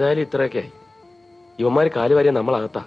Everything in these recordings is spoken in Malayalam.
എന്തായാലും ഇത്രയൊക്കെ ആയി. ഇവന്മാര് കാൽ വാരിയ നമ്മളകത്താ.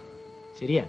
ശരിയാ.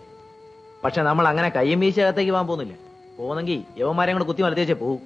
പക്ഷെ നമ്മൾ അങ്ങനെ കയ്യും വീശി അകത്തേക്ക് പോകാൻ പോകുന്നില്ല. പോകുന്നെങ്കിൽ യവന്മാരെ കൂടെ കുത്തി മലത്തേച്ചേ പോകൂ.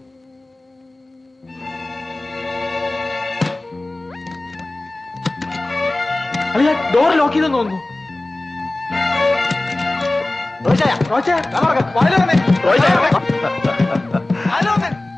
ഡോർ ലോക്ക് ചെയ്തെന്ന് തോന്നുന്നു.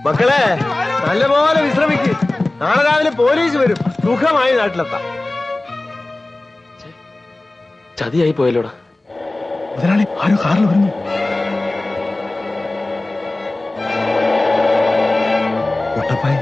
മക്കളെ നല്ലപോലെ വിശ്രമിക്ക്. നാളെ രാവിലെ പോലീസ് വരും. സുഖമായി നാട്ടിലെത്താം. ചതിയായി പോയല്ലോടാ. മുതലാളി ആരോ കാറിൽ വരുന്നു. ഒട്ടപ്പായി.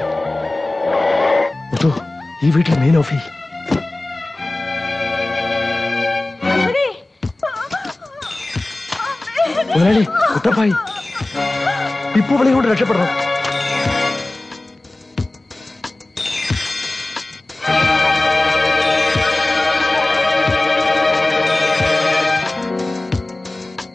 ഈ വീട്ടിൽ മെയിൻ ഓഫീ മുതലാളി കുട്ടപ്പായി ഇപ്പൊ വിളി കൊണ്ട് രക്ഷപ്പെടണം.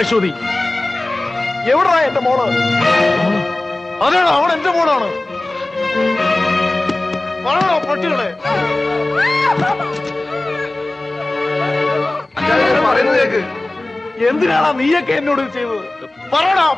അശ്വതി എവിടാ എന്റെ മോൾ? അതാണ് അവൾ എന്റെ മോളാണ്. പട്ടികളെ. പറയുന്നത് കേക്ക്. എന്തിനാണ് നീയൊക്കെ എന്നോട് ചെയ്തത്? അച്ഛായ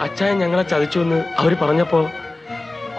അച്ചായ ഞങ്ങളെ ചതിച്ചു എന്ന് അവർ പറഞ്ഞപ്പോ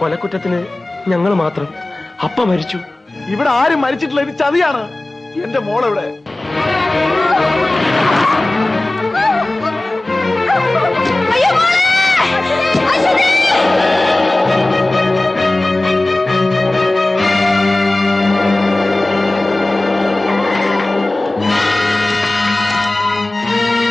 കൊലക്കുറ്റത്തിന് ഞങ്ങൾ മാത്രം. അപ്പ മരിച്ചു. ഇവിടെ ആരും മരിച്ചിട്ടില്ല ഇത് ചതിയാണ്. എന്റെ മോളെവിടെ?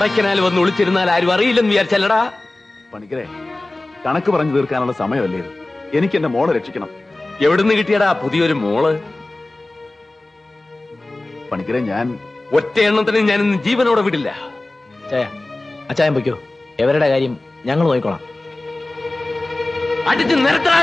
കൊടൈക്കനാൽ വന്ന് ഒളിച്ചിരുന്നാൽ ആരും അറിയില്ലെന്ന് വിചാരിച്ചല്ലടാ. പണിക്കരെ കണക്ക് പറഞ്ഞു തീർക്കാനുള്ള സമയമല്ലേ ഇത്? എനിക്ക് എന്റെ മോളെ രക്ഷിക്കണം. എവിടുന്ന് കിട്ടിയടാ പുതിയൊരു മോൾ? പണിക്കരെ ഞാൻ ഒറ്റ എണ്ണത്തിന് ഞാൻ ഇന്ന് ജീവനോടെ വിടില്ല. ചായ അച്ചായം പൊയ്ക്കോ. എവരുടെ കാര്യം ഞങ്ങൾ നോക്കിക്കോളാം അടിച്ച് നിരത്താ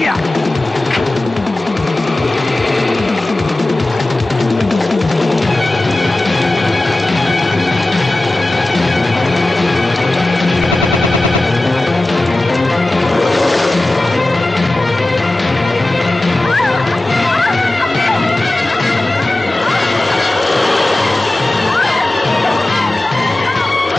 Yeah.